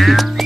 now.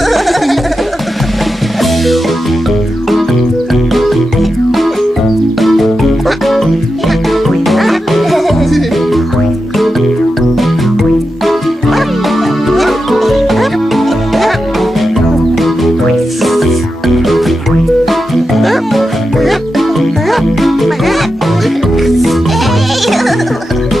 Hey!